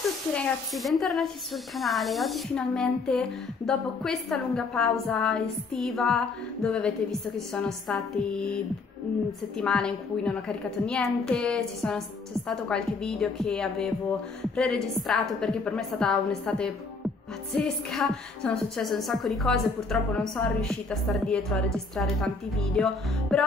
tutti ragazzi, bentornati sul canale. Oggi finalmente, dopo questa lunga pausa estiva, dove avete visto che ci sono stati mm, settimane in cui non ho caricato niente, c'è stato qualche video che avevo pre-registrato perché per me è stata un'estate pazzesca, sono successe un sacco di cose, purtroppo non sono riuscita a stare dietro a registrare tanti video, però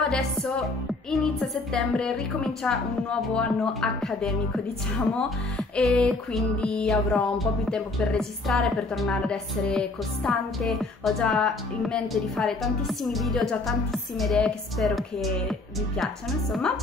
adesso inizia settembre, ricomincia un nuovo anno accademico diciamo e quindi avrò un po' più tempo per registrare, per tornare ad essere costante, ho già in mente di fare tantissimi video, ho già tantissime idee che spero che vi piacciono insomma.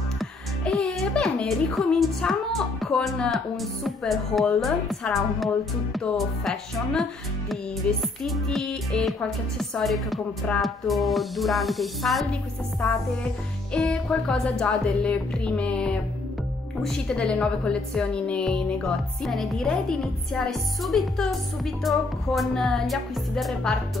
E bene, ricominciamo con un super haul, sarà un haul tutto fashion di vestiti e qualche accessorio che ho comprato durante i saldi quest'estate e qualcosa già delle prime uscite delle nuove collezioni nei negozi. Bene, direi di iniziare subito, subito con gli acquisti del reparto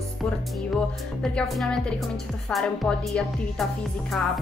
sportivo perché ho finalmente ricominciato a fare un po' di attività fisica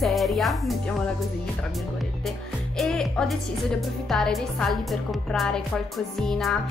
seria, mettiamola così, tra virgolette, e ho deciso di approfittare dei saldi per comprare qualcosina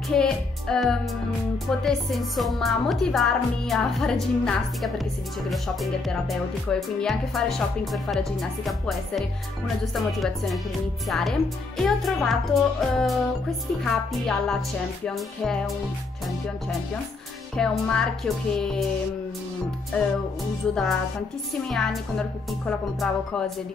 che um, potesse insomma motivarmi a fare ginnastica perché si dice che lo shopping è terapeutico e quindi anche fare shopping per fare ginnastica può essere una giusta motivazione per iniziare. E ho trovato uh, questi capi alla Champion che è un Champion Champions che è un marchio che um, uh, uso da tantissimi anni quando ero più piccola compravo cose di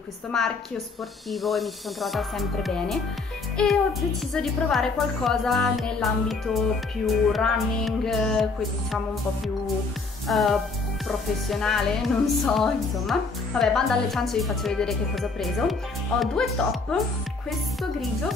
questo marchio sportivo e mi sono trovata sempre bene e ho deciso di provare qualcosa nell'ambito più running, quindi diciamo un po' più uh, professionale, non so, insomma. Vabbè, banda alle ciance vi faccio vedere che cosa ho preso. Ho due top, questo grigio,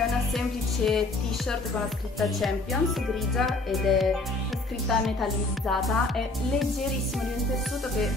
è una semplice t-shirt con la scritta Champions, grigia, ed è scritta metallizzata, è leggerissimo di un tessuto che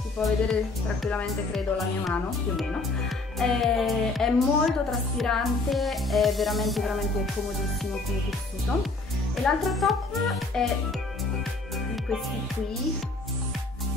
si può vedere tranquillamente, credo, la mia mano, più o meno. È, è molto traspirante, è veramente veramente comodissimo come tessuto. E l'altro top è di questi qui,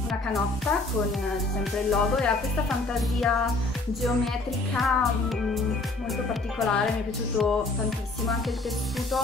una canotta con sempre il logo e ha questa fantasia geometrica mm, molto particolare, mi è piaciuto tantissimo, anche il tessuto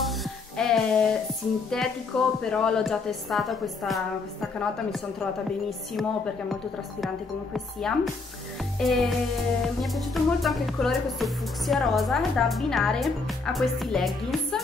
è sintetico però l'ho già testata questa, questa canotta, mi sono trovata benissimo perché è molto traspirante comunque sia. E mi è piaciuto molto anche il colore questo fucsia rosa da abbinare a questi leggings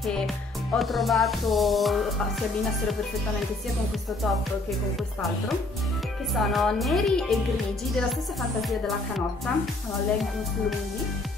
che ho trovato ah, si abbinassero perfettamente sia con questo top che con quest'altro che sono neri e grigi della stessa fantasia della canotta. Sono leggings lunghi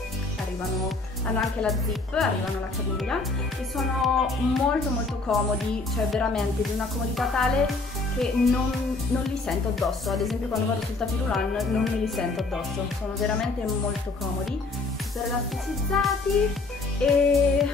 arrivano, hanno anche la zip, arrivano alla caviglia e sono molto molto comodi, cioè veramente di una comodità tale che non, non li sento addosso, ad esempio quando vado sul tapirulan non me li sento addosso, sono veramente molto comodi, super elasticizzati e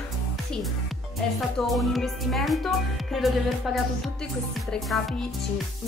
è stato un investimento, credo di aver pagato tutti questi tre capi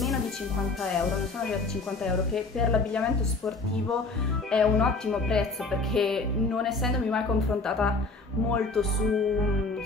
meno di 50 euro, non sono arrivati a 50 euro, che per l'abbigliamento sportivo è un ottimo prezzo perché non essendomi mai confrontata molto su,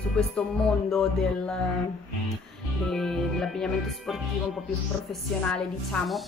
su questo mondo del, dell'abbigliamento sportivo un po' più professionale diciamo,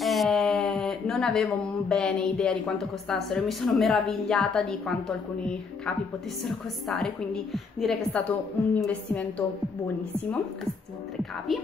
eh, non avevo bene idea di quanto costassero mi sono meravigliata di quanto alcuni capi potessero costare, quindi direi che è stato un investimento buonissimo, questi tre capi.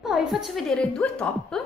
Poi faccio vedere due top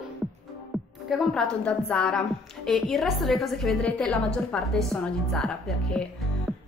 che ho comprato da Zara e il resto delle cose che vedrete la maggior parte sono di Zara perché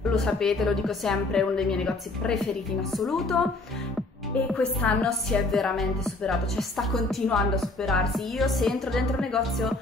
lo sapete, lo dico sempre, è uno dei miei negozi preferiti in assoluto e quest'anno si è veramente superato, cioè sta continuando a superarsi. Io se entro dentro un negozio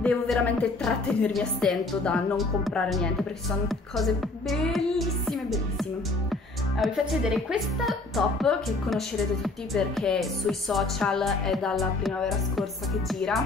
devo veramente trattenermi a stento da non comprare niente perché sono cose bellissime, bellissime. Allora, vi faccio vedere questa top che conoscerete tutti perché sui social è dalla primavera scorsa che gira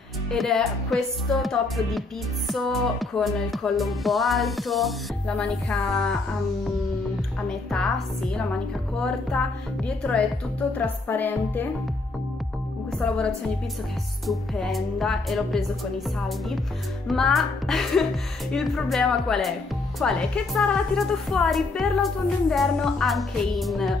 ed è questo top di pizzo con il collo un po' alto, la manica um, a metà, sì, la manica corta, dietro è tutto trasparente con questa lavorazione di pizzo che è stupenda e l'ho preso con i saldi, ma il problema qual è? Qual è? Che Zara l'ha tirato fuori per l'autunno-inverno anche in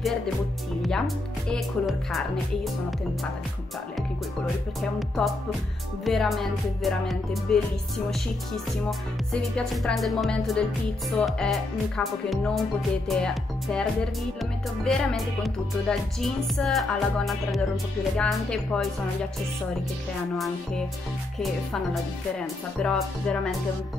verde bottiglia e color carne e io sono tentata di comprarle quei colori perché è un top veramente veramente bellissimo, chicchissimo. Se vi piace il trend del momento del pizzo è un capo che non potete perdervi. Lo metto veramente con tutto, da jeans alla gonna per renderlo un po' più elegante, poi sono gli accessori che creano anche, che fanno la differenza, però veramente un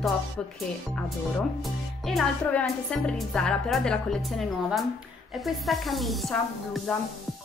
top che adoro. E l'altro ovviamente sempre di Zara, però della collezione nuova, è questa camicia blusa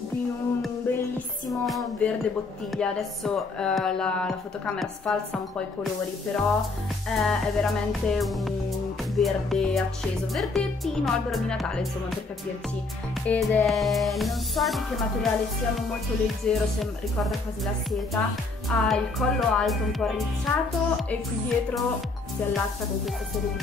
di un bellissimo verde bottiglia. Adesso eh, la, la, fotocamera sfalsa un po' i colori però eh, è veramente un verde acceso. Verde pino albero di Natale insomma per capirci. Ed è non so di che materiale sia molto leggero se ricorda quasi la seta. Ha il collo alto un po' arricciato e qui dietro si allaccia con questa serie di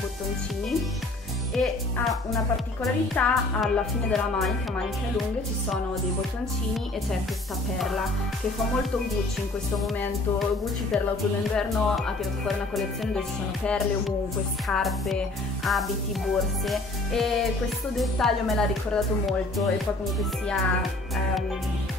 bottoncini e ha una particolarità alla fine della manica, maniche lunghe, ci sono dei bottoncini e c'è questa perla che fa molto Gucci in questo momento. Gucci per l'autunno-inverno ha tirato fuori una collezione dove ci sono perle ovunque, scarpe, abiti, borse e questo dettaglio me l'ha ricordato molto e poi comunque sia... Um,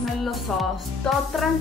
non lo so,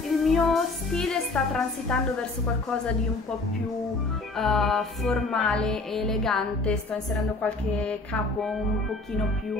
il mio stile sta transitando verso qualcosa di un po' più uh, formale e elegante, sto inserendo qualche capo un pochino più...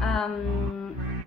Um,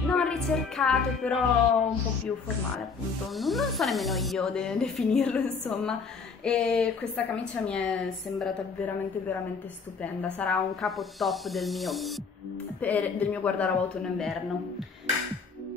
non ricercato, però un po' più formale appunto, non, non so nemmeno io de definirlo insomma. E questa camicia mi è sembrata veramente veramente stupenda, sarà un capo top del mio, per, del mio guardaroba autunno-inverno.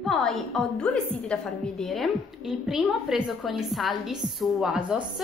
Poi ho due vestiti da farvi vedere, il primo preso con i saldi su ASOS,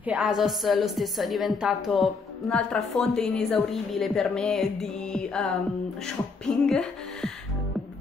che ASOS lo stesso è diventato un'altra fonte inesauribile per me di um, shopping,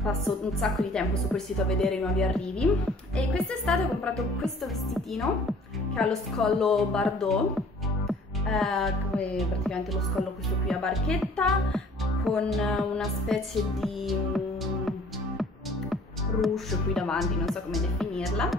passo un sacco di tempo su quel sito a vedere i nuovi arrivi. E quest'estate ho comprato questo vestitino che ha lo scollo Bardot, eh, praticamente lo scollo questo qui a barchetta, con una specie di ruche qui davanti, non so come definirla,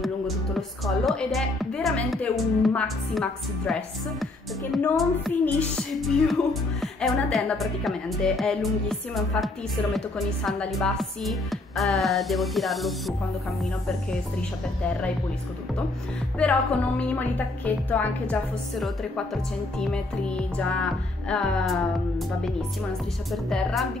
lungo tutto lo scollo ed è veramente un maxi maxi dress perché non finisce più, è una tenda praticamente, è lunghissimo, infatti se lo metto con i sandali bassi eh, devo tirarlo su quando cammino perché striscia per terra e pulisco tutto, però con un minimo di tacchetto anche già fossero 3-4 cm già eh, va benissimo, una striscia per terra, di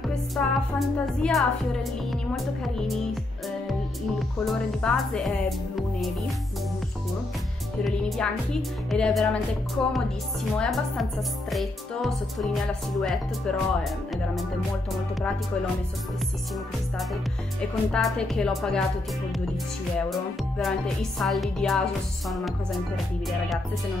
questa fantasia a fiorellini molto carini, eh, il colore di base è blu navy, blu scuro fiorellini bianchi ed è veramente comodissimo, è abbastanza stretto, sottolinea la silhouette però è, è veramente molto molto pratico e l'ho messo spessissimo quest'estate e contate che l'ho pagato tipo 12 euro, veramente i saldi di Asos sono una cosa imperdibile ragazze, se non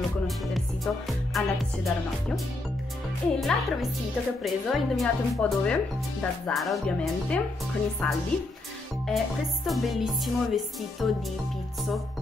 lo conoscete il sito andateci a dare un occhio. E l'altro vestito che ho preso, indovinate un po' dove? Da Zara ovviamente, con i saldi, è questo bellissimo vestito di pizzo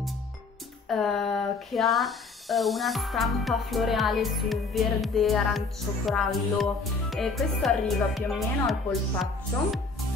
uh, che ha uh, una stampa floreale su verde arancio corallo. E questo arriva più o meno al polpaccio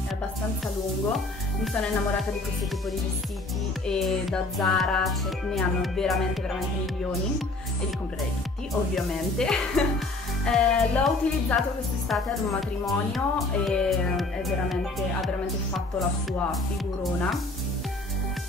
è abbastanza lungo. Mi sono innamorata di questo tipo di vestiti e da Zara ne hanno veramente veramente milioni e li comprerei tutti ovviamente eh, l'ho utilizzato quest'estate ad un matrimonio e veramente, ha veramente fatto la sua figurona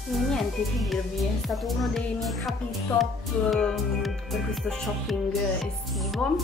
e niente, che dirvi, è stato uno dei miei capi top um, per questo shopping estivo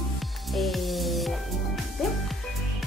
e niente,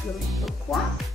lo metto qua.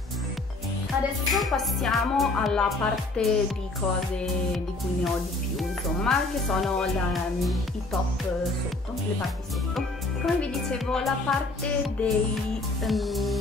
Adesso passiamo alla parte di cose di cui ne ho di più, insomma, che sono la, i top sotto, le parti sotto. Come vi dicevo, la parte dei um,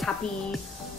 capi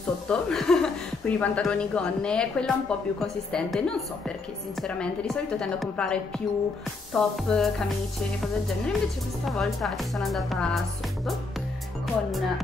sotto, quindi pantaloni gonne, quella un po' più consistente, non so perché sinceramente, di solito tendo a comprare più top, camicie e cose del genere, invece questa volta ci sono andata sotto con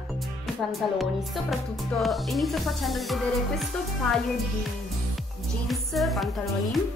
i pantaloni, soprattutto inizio facendovi vedere questo paio di jeans, pantaloni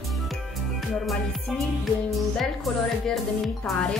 normalissimi, di un bel colore verde militare,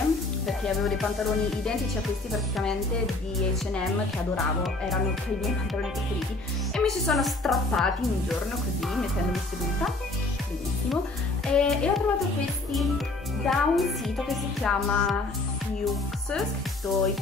perché avevo dei pantaloni identici a questi praticamente di H&M che adoravo, erano tra i miei pantaloni preferiti e mi ci sono strappati un giorno così, mettendomi seduta, benissimo, e, e ho trovato questi da un sito che si chiama Yux, scritto Y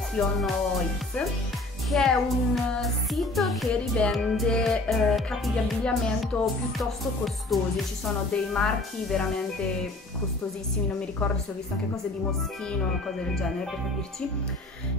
X, che è un sito che rivende eh, capi di abbigliamento piuttosto costosi, ci sono dei marchi veramente costosissimi, non mi ricordo se ho visto anche cose di Moschino o cose del genere per capirci,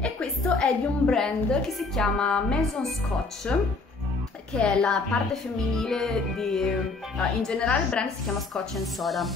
e questo è di un brand che si chiama Maison Scotch, che è la parte femminile di... in generale il brand si chiama Scotch and Soda,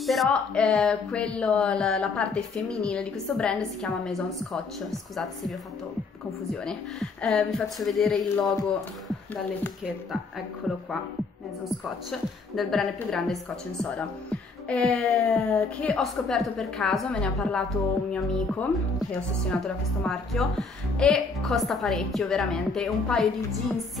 però eh, quello, la, la, parte femminile di questo brand si chiama Maison Scotch, scusate se vi ho fatto confusione, eh, vi faccio vedere il logo dall'etichetta, eccolo qua, Maison Scotch, del brand più grande Scotch and Soda. Eh, che ho scoperto per caso, me ne ha parlato un mio amico che è ossessionato da questo marchio e costa parecchio veramente, un paio di jeans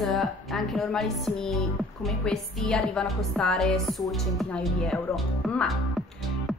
anche normalissimi come questi arrivano a costare sul centinaio di euro, ma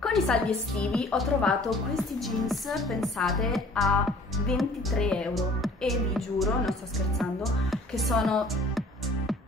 con i saldi estivi ho trovato questi jeans, pensate, a 23 euro e vi giuro, non sto scherzando, che sono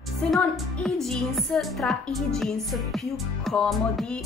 se non i jeans tra i jeans più comodi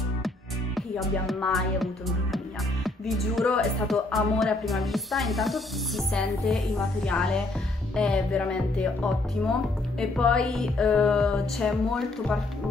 che io abbia mai avuto in vita mia. Vi giuro, è stato amore a prima vista, intanto si sente il materiale è veramente ottimo. E poi uh, c'è molto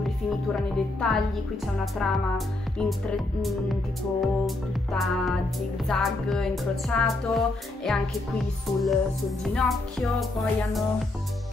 rifinitura nei dettagli qui c'è una trama tre, in, tipo tutta zig zag incrociato e anche qui sul, sul ginocchio. Poi hanno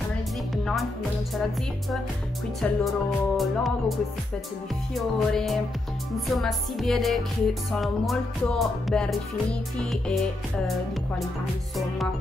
hanno le zip, no, in fondo non c'è la zip, qui c'è il loro logo, questa specie di fiore, insomma si vede che sono molto ben rifiniti e eh, di qualità insomma.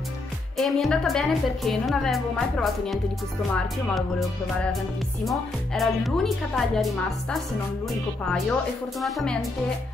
E mi è andata bene perché non avevo mai provato niente di questo marchio, ma lo volevo provare da tantissimo. Era l'unica taglia rimasta, se non l'unico paio, e fortunatamente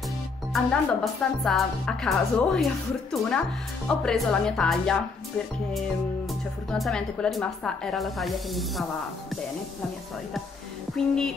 andando abbastanza a caso e a fortuna ho preso la mia taglia perché mm, cioè, fortunatamente quella rimasta era la taglia che mi stava bene, la mia solita. Quindi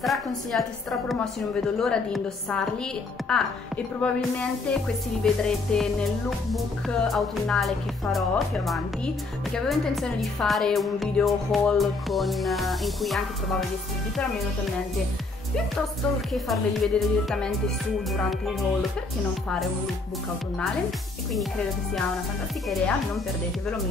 straconsigliati, strapromossi, non vedo l'ora di indossarli. Ah, e probabilmente questi li vedrete nel lookbook autunnale che farò più avanti, perché avevo intenzione di fare un video haul con, eh, in cui anche provavo i vestiti, però mi è venuto in mente piuttosto che farveli vedere direttamente su durante il haul perché non fare un lookbook autunnale e quindi credo che sia una fantastica idea non perdetevelo mi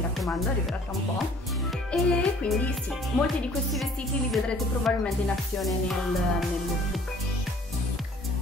raccomando arriverà tra un po' e quindi sì molti di questi vestiti li vedrete probabilmente in azione nel, nel lookbook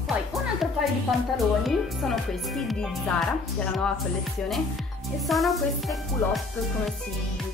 poi un altro paio di pantaloni sono questi di Zara della nuova collezione e sono queste culotte come si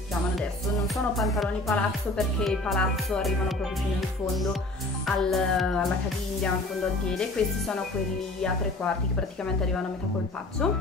chiamano adesso. Non sono pantaloni palazzo perché i palazzo arrivano proprio fino in fondo al, alla caviglia, in fondo al piede. Questi sono quelli a tre quarti che praticamente arrivano a metà polpaccio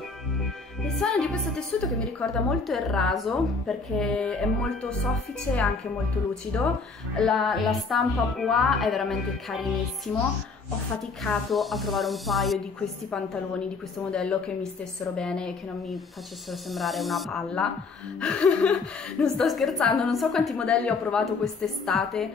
e sono di questo tessuto che mi ricorda molto il raso perché è molto soffice e anche molto lucido. La, la stampa Pua è veramente carinissimo ho faticato a trovare un paio di questi pantaloni di questo modello che mi stessero bene e che non mi facessero sembrare una palla. Non sto scherzando non so quanti modelli ho provato quest'estate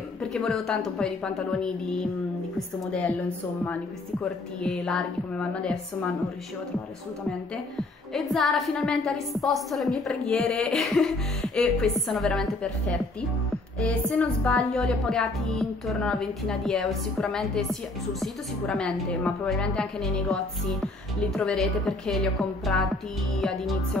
perché volevo tanto un paio di pantaloni di, di, questo modello insomma di questi corti e larghi come vanno adesso ma non riuscivo a trovare assolutamente e Zara finalmente ha risposto alle mie preghiere e questi sono veramente perfetti. E se non sbaglio li ho pagati intorno a una ventina di euro, sicuramente sul sito sicuramente, ma probabilmente anche nei negozi li troverete perché li ho comprati ad inizio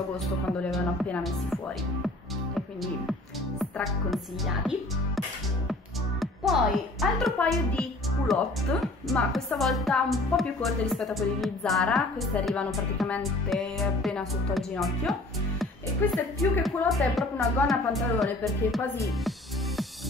agosto quando li avevano appena messi fuori. E quindi straconsigliati. Poi altro paio di culotte, ma questa volta un po' più corte rispetto a quelli di Zara, queste arrivano praticamente appena sotto al ginocchio. E questa è più che culotte, è proprio una gonna pantalone perché quasi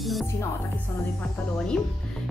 non si nota che sono dei pantaloni.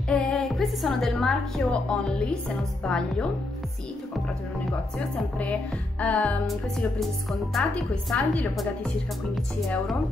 E questi sono del marchio Only se non sbaglio. Sì, che ho comprato in un negozio. Sempre um, questi li ho presi scontati con i saldi li ho pagati circa 15 euro.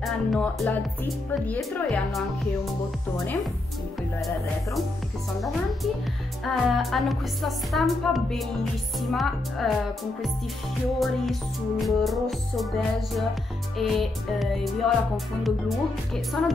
Hanno la zip dietro e hanno anche un bottone sono davanti uh, hanno questa stampa bellissima uh, con questi fiori sul rosso beige e uh, viola con fondo blu che sono,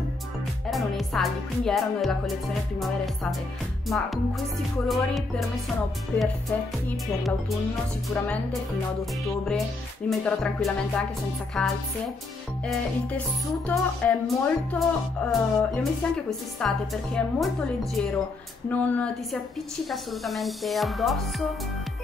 erano nei saldi quindi erano nella collezione primavera estate ma con questi colori per me sono perfetti per l'autunno sicuramente fino ad ottobre. Li metterò tranquillamente anche senza calze. Eh, il tessuto è molto uh, li ho messi anche quest'estate perché è molto leggero non ti si appiccica assolutamente addosso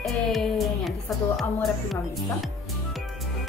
e niente è stato amore a prima vista.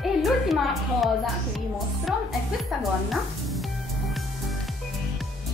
E l'ultima cosa che vi mostro è questa gonna,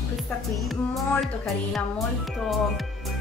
questa qui molto carina, molto,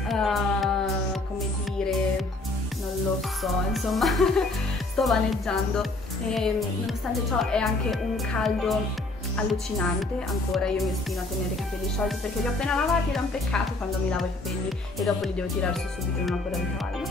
uh, come dire, non lo so, insomma, sto vaneggiando. E nonostante ciò è anche un caldo allucinante, ancora io mi ostino a tenere i capelli sciolti perché li ho appena lavati ed è un peccato quando mi lavo i capelli e dopo li devo tirare su subito in una coda di cavallo.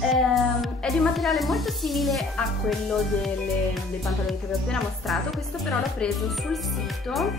Eh, è di un materiale molto simile a quello delle, dei pantaloni che vi ho appena mostrato, questo però l'ho preso sul sito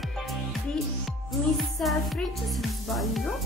di Miss Selfridge se non sbaglio,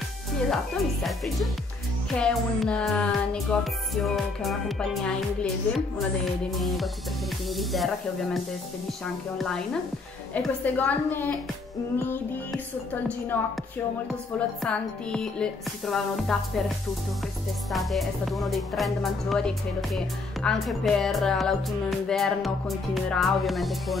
sì esatto, Miss Selfridge che è un uh, negozio, che è una compagnia inglese, uno dei, dei miei negozi preferiti in Inghilterra, che ovviamente spedisce anche online. E queste gonne midi sotto il ginocchio molto svolazzanti le, si trovavano dappertutto quest'estate. È stato uno dei trend maggiori e credo che anche per l'autunno l'inverno continuerà ovviamente con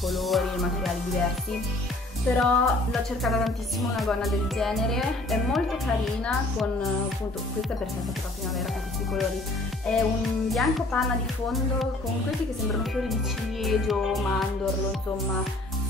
colori e materiali diversi però l'ho cercata tantissimo una gonna del genere. È molto carina con appunto questa è perfetta per la primavera con questi colori. È un bianco panna di fondo con questi che sembrano fiori di ciliegio mandorlo insomma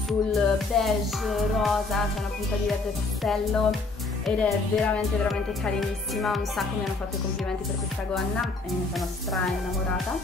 sul beige rosa, c'è una punta di verde pastello ed è veramente veramente carinissima, un sacco mi hanno fatto i complimenti per questa gonna e ne sono stra innamorata.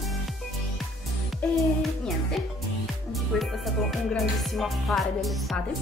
E niente, questo è stato un grandissimo affare dell'estate.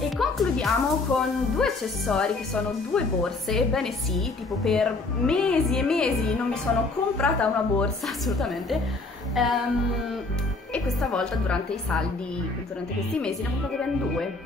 E concludiamo con due accessori che sono due borse, ebbene sì, tipo per mesi e mesi non mi sono comprata una borsa assolutamente. Um, e questa volta durante i saldi, durante questi mesi, ne ho comprate ben due.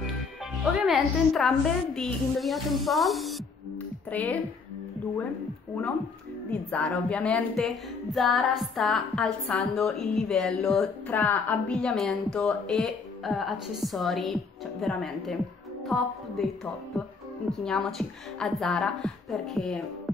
Ovviamente entrambe di, indovinate un po', 3, 2, 1, di Zara. Ovviamente Zara sta alzando il livello tra abbigliamento e uh, accessori, cioè veramente top dei top. Inchiniamoci a Zara perché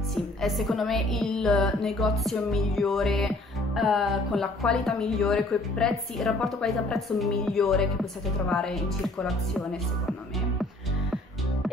sì, è secondo me il negozio migliore uh, con la qualità migliore, con i prezzi, il rapporto qualità-prezzo migliore che possiate trovare in circolazione secondo me.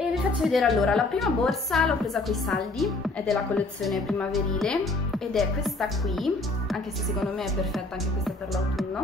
E vi faccio vedere allora, la prima borsa l'ho presa con i saldi, è della collezione primaverile ed è questa qui, anche se secondo me è perfetta anche questa per l'autunno.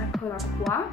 Eccola qua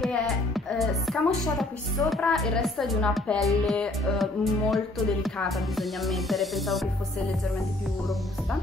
che è eh, scamosciata qui sopra, il resto è di una pelle eh, molto delicata bisogna ammettere, pensavo che fosse leggermente più robusta.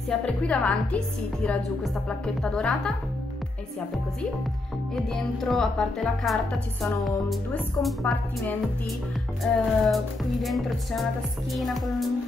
Si apre qui davanti, si tira giù questa placchetta dorata si apre così. E dentro a parte la carta ci sono due scompartimenti, eh, qui dentro c'è una taschina con...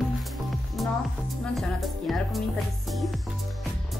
no, non c'è una taschina, ero convinta di sì,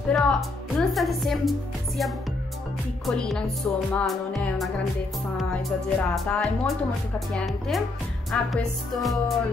però nonostante sia piccolina insomma, non è una grandezza esagerata, è molto molto capiente, ha questo,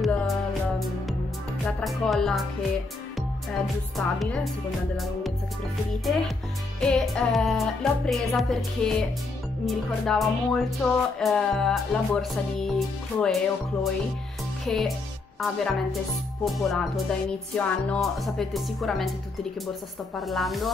la tracolla che è aggiustabile a seconda della lunghezza che preferite? E eh, l'ho presa perché mi ricordava molto eh, la borsa di Chloe o Chloe che ha veramente spopolato da inizio anno, sapete sicuramente tutti di che borsa sto parlando,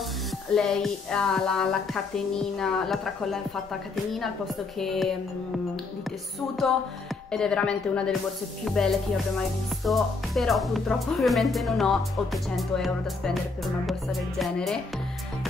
lei ha la, la catenina, la tracolla fatta a catenina al posto che mh, mm, di tessuto ed è veramente una delle borse più belle che io abbia mai visto, però purtroppo ovviamente non ho 800 euro da spendere per una borsa del genere.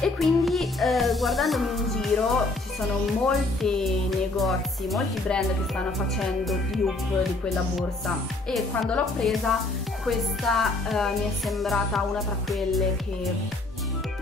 E quindi eh, guardandomi in giro ci sono molti negozi, molti brand che stanno facendo dupe di quella borsa. E quando l'ho presa questa eh, mi è sembrata una tra quelle che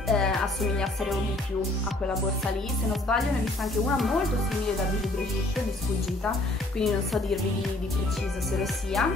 eh, assomigliassero di più a quella borsa lì. Se non sbaglio ne ho vista anche una molto simile da Billy Brigitte, di sfuggita, quindi non so dirvi di, di preciso se lo sia.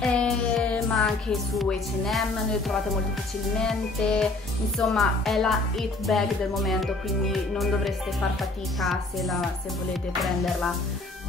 Eh, ma anche su H&M ne trovate molto facilmente, insomma è la hit bag del momento, quindi non dovreste far fatica se, la, se volete prenderla,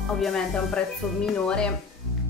ovviamente a un prezzo minore,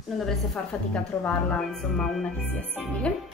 non dovreste far fatica a trovarla, insomma una che sia simile.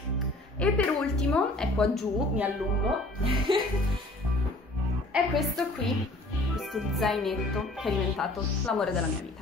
E per ultimo, è qua giù, mi allungo, è questo qui, questo zainetto che è diventato l'amore della mia vita.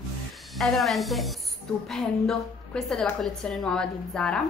È veramente stupendo. Questo è della collezione nuova di Zara.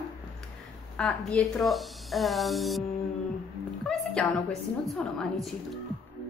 Ha dietro... Um, come si chiamano questi? Non sono manici.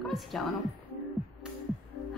Come si chiamano?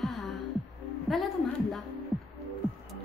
Ah, bella domanda.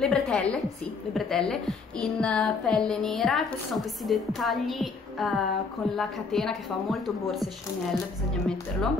Le bretelle, sì, le bretelle in eh, pelle nera, questi sono questi dettagli uh, con la catena che fa molto borse Chanel, bisogna metterlo.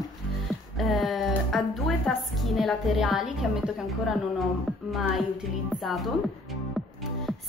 Uh, ha due taschine laterali che ammetto che ancora non ho mai utilizzato.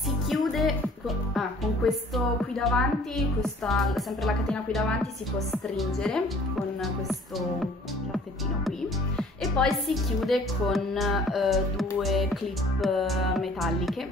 Si chiude con, ah, con questo qui davanti, questa, sempre la catena qui davanti si può stringere con questo chiaffettino qui e poi si chiude con uh, due clip metalliche,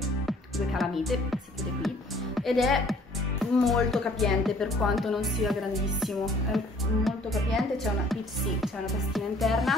due calamite, si chiude qui ed è molto capiente per quanto non sia grandissimo, è molto capiente, c'è una, sì, c'è una taschina interna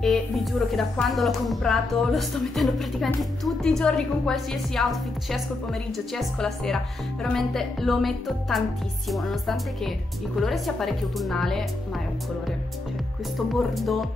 e vi giuro che da quando l'ho comprato lo sto mettendo praticamente tutti i giorni con qualsiasi outfit, ci esco il pomeriggio, ci esco la sera, veramente lo metto tantissimo, nonostante che il colore sia parecchio autunnale, ma è un colore, cioè questo bordeaux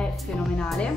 è fenomenale.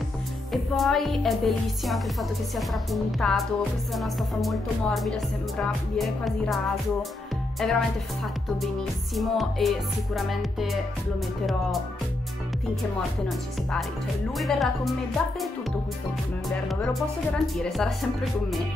E poi è bellissimo anche il fatto che sia trapuntato, questa è una stoffa molto morbida, sembra dire quasi raso, è veramente fatto benissimo e sicuramente lo metterò finché morte non ci separi, cioè lui verrà con me dappertutto questo autunno inverno, ve lo posso garantire, sarà sempre con me.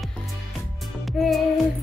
E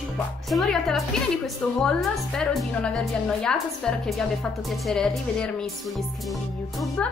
eccoci qua, siamo arrivati alla fine di questo haul, spero di non avervi annoiato, spero che vi abbia fatto piacere rivedermi sugli screen di YouTube.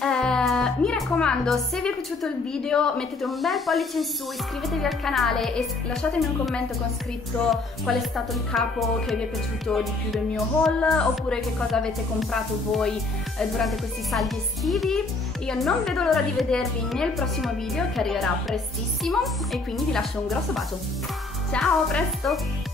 Eh, mi raccomando, se vi è piaciuto il video mettete un bel pollice in su, iscrivetevi al canale e lasciatemi un commento con scritto qual è stato il capo che vi è piaciuto di più del mio haul oppure che cosa avete comprato voi eh, durante questi saldi estivi. Io non vedo l'ora di vedervi nel prossimo video che arriverà prestissimo e quindi vi lascio un grosso bacio. Ciao, a presto!